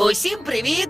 Усім привіт!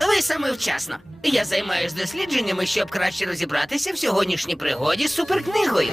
Ви саме вчасно. Я займаюсь дослідженнями, щоб краще розібратися в сьогоднішній пригоді з суперкнигою.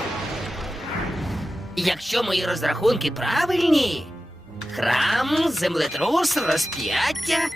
Якщо мої розрахунки правильні, храм, землетрус, розп'яття.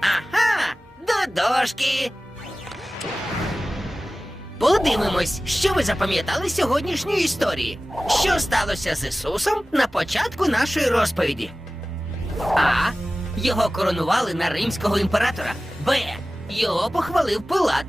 Ага, до дошки. Подивимось, що ви запам'ятали з сьогоднішньої історії. Що сталося з Ісусом на початку нашої розповіді? А. Його коронували на римського імператора. Б. Його похвалив Пилат.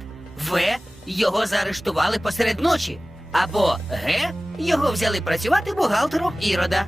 В. Його заарештували посеред ночі. Або Г. Його взяли працювати бухгалтером Ірода.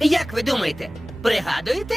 Як ви думаєте, пригадуєте?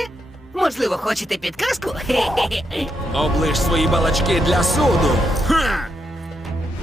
Можливо, хочете підказку? Хе-хе-хе. Оближ свої балачки для суду. Ха!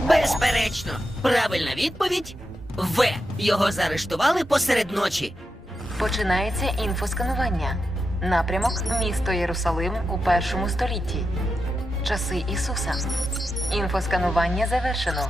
Безперечно, правильна відповідь В. Його заарештували посеред ночі. Починається інфосканування. Напрямок місто Єрусалим у першому столітті. Часи Ісуса. Інфосканування завершено.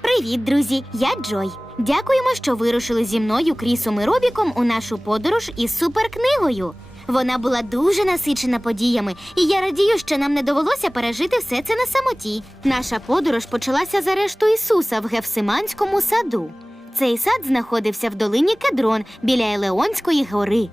Привіт, друзі! Я Джой. Дякуємо, що вирушили зі мною Крісом і Робіком у нашу подорож із суперкнигою. Вона була дуже насичена подіями, і я радію, що нам не довелося пережити все це на самоті. Наша подорож почалася з арешту Ісуса в Гефсиманському саду. Цей сад знаходився в долині Кедрон біля Елеонської гори.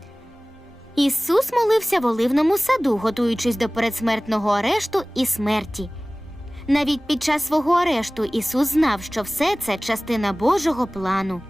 Ісус молився в оливному саду, готуючись до передсмертного арешту і смерті. Навіть під час свого арешту Ісус знав, що все це частина Божого плану.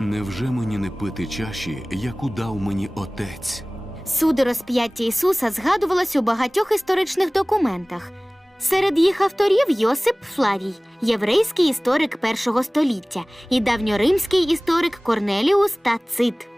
Невже мені не пити чаші, яку дав мені отець? Суди розп'яття Ісуса згадувалось у багатьох історичних документах. Серед їх авторів Йосип Флавій, єврейський історик першого століття, і давньоримський історик Корнеліус Тацит.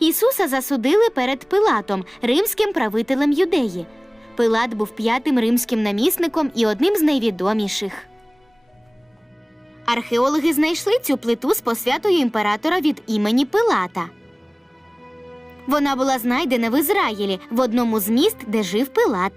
Ісуса засудили перед Пилатом, римським правителем юдеї. Пилат був п'ятим римським намісником і одним з найвідоміших. Археологи знайшли цю плиту з посвятою імператора від імені Пилата. Вона була знайдена в Ізраїлі в одному з міст, де жив Пилат.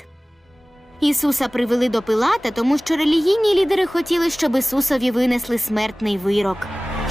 Ісуса привели до Пилата, тому що релігійні лідери хотіли, щоб Ісусові винесли смертний вирок.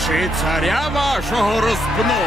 Чи царя вашого розпнув?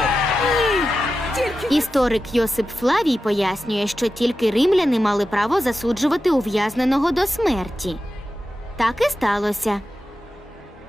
Історик Йосип Флавій пояснює, що тільки римляни мали право засуджувати ув'язненого до смерті. Так і сталося.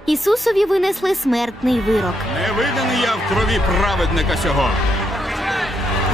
Ісусові винесли смертний вирок. Не виданий я в крові праведника сього.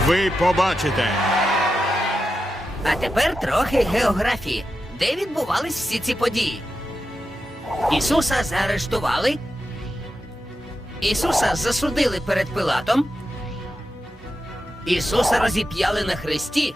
Ви побачите. А тепер трохи географії. Де відбувались всі ці події? Ісуса заарештували. Ісуса засудили перед Пилатом. Ісуса розіп'яли на хресті.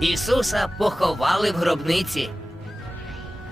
Ісуса поховали в гробниці.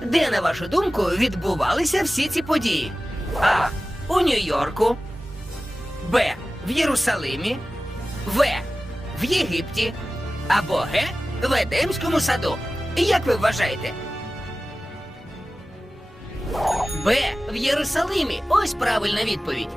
Де, на вашу думку, відбувалися всі ці події? А. У Нью-Йорку. Б. В Єрусалимі. В. В Єгипті. Або Г. В Едемському саду. Як ви вважаєте? Б. В Єрусалимі. Ось правильна відповідь.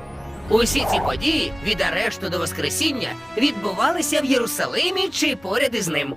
Усі ці події від арешту до Воскресіння відбувалися в Єрусалимі чи поряд із ним.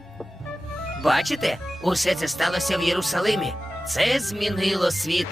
Бачите, усе це сталося в Єрусалимі. Це змінило світ.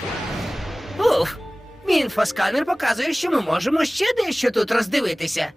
Уф, інфосканер показує, що ми можемо ще дещо тут роздивитися.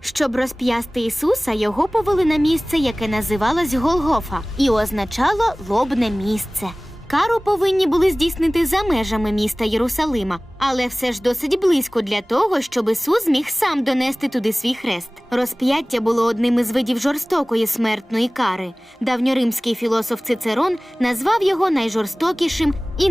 Щоб розп'ясти Ісуса, його повели на місце, яке називалось Голгофа, і означало лобне місце. Кару повинні були здійснити за межами міста Єрусалима, але все ж досить близько для того, щоб Ісус зміг сам донести туди свій хрест. Розп'яття було одним із видів жорстокої смертної кари. Давньоримський філософ Цицерон назвав його найжорстокішим і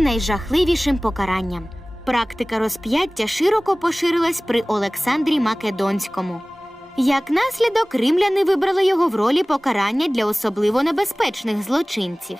найжахливішим покаранням. Практика розп'яття широко поширилась при Олександрі Македонському. Як наслідок, римляни вибрали його в ролі покарання для особливо небезпечних злочинців.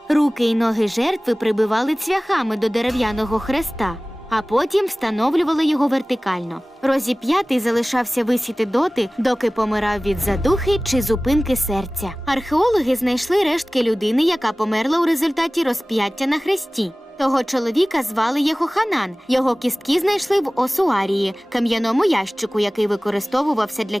Руки й ноги жертви прибивали цвяхами до дерев'яного хреста, а потім встановлювали його вертикально. Розіп'ятий залишався висіти доти, доки помирав від задухи чи зупинки серця. Археологи знайшли рештки людини, яка померла у результаті розп'яття на хресті. Того чоловіка звали Єхоханан. Його кістки знайшли в осуарії, кам'яному ящику, який використовувався для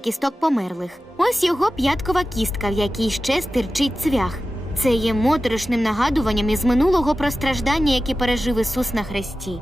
кісток померлих. Ось його п'яткова кістка, в якій ще стирчить цвях. Це є моторошним нагадуванням із минулого про страждання, які пережив Ісус на хресті.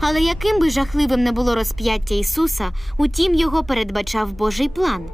Але яким би жахливим не було розп'яття Ісуса, утім його передбачав Божий план.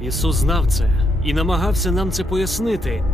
Ісус знав це і намагався нам це пояснити.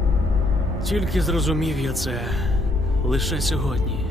Тільки зрозумів я це лише сьогодні.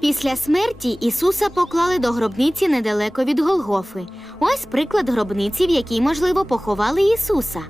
Після смерті Ісуса поклали до гробниці недалеко від Голгофи. Ось приклад гробниці, в якій, можливо, поховали Ісуса.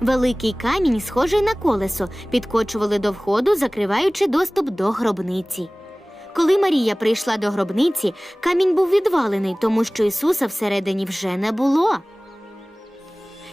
Великий камінь, схожий на колесо, підкочували до входу, закриваючи доступ до гробниці. Коли Марія прийшла до гробниці, камінь був відвалений, тому що Ісуса всередині вже не було.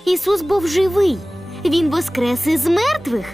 Ісус був живий. Він воскрес із мертвих.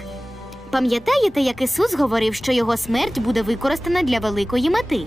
Пам'ятаєте, як Ісус говорив, що його смерть буде використана для великої мети?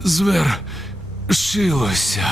Звершилося.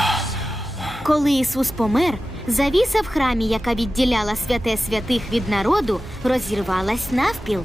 Коли Ісус помер, завіса в храмі, яка відділяла святе святих від народу, розірвалась навпіл.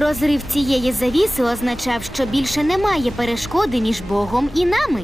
Розрив цієї завіси означав, що більше немає перешкоди між Богом і нами.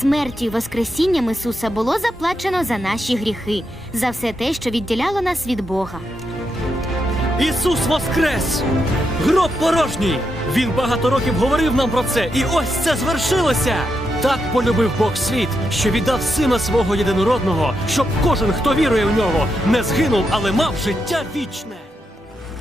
Смертю і Воскресінням Ісуса було заплачено за наші гріхи, за все те, що відділяло нас від Бога. Ісус Воскрес! Гроб порожній! Він багато років говорив нам про це, і ось це звершилося! Так полюбив Бог світ, що віддав сина свого єдинородного, щоб кожен, хто вірує в нього, не згинув, але мав життя вічне.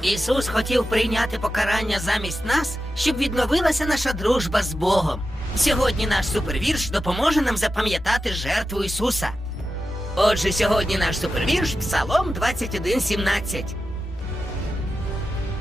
Ісус хотів прийняти покарання замість нас, щоб відновилася наша дружба з Богом. Сьогодні наш супервірш допоможе нам запам'ятати жертву Ісуса. Отже, сьогодні наш супервірш Псалом 21.17.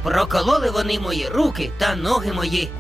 Прокололи вони мої руки та ноги мої.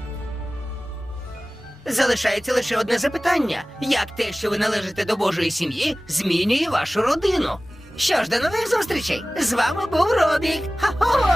Залишається лише одне запитання: як те, що ви належите до Божої сім'ї, змінює вашу родину? Що ж, до нових зустрічей! З вами був Робік! Ха-хо!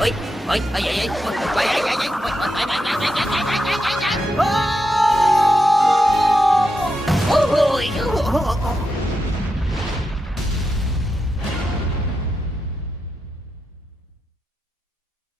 Ой, ой, ой, ой, ой, ой, ой, ой, ой,